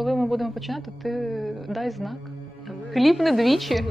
коли ми будемо починати, ти дай знак. Хліб не двічі.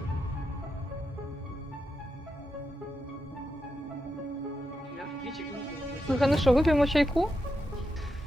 Слухай, ну що, вип'ємо чайку?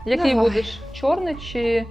Який Давай. будеш? Чорний чи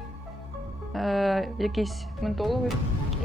е, якийсь ментоловий?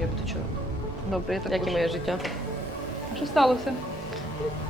Я буду чого? Добре, я так. Як і моє життя. А що сталося?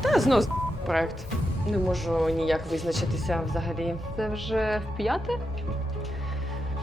Та знов з- проект. Не можу ніяк визначитися взагалі. Це вже в п'яте?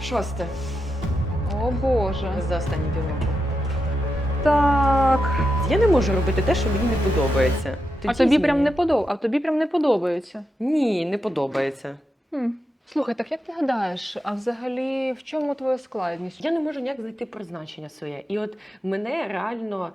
Шосте О Боже. за останні півроку. Так. Я не можу робити те, що мені не подобається. А тобі прям не подоб... а тобі прям не подобається. Ні, не подобається. Хм. Слухай, так як ти гадаєш, а взагалі в чому твоя складність? Я не можу ніяк знайти призначення своє. І от мене реально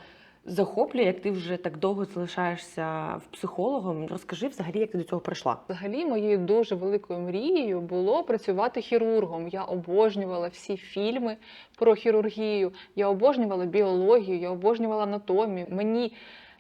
захоплює, як ти вже так довго залишаєшся в психологом. Розкажи взагалі, як ти до цього прийшла. Взагалі, моєю дуже великою мрією було працювати хірургом. Я обожнювала всі фільми про хірургію, я обожнювала біологію, я обожнювала анатомію. Мені,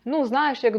ну знаєш, як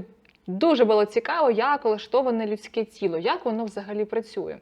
дуже було цікаво, як влаштоване людське тіло, як воно взагалі працює.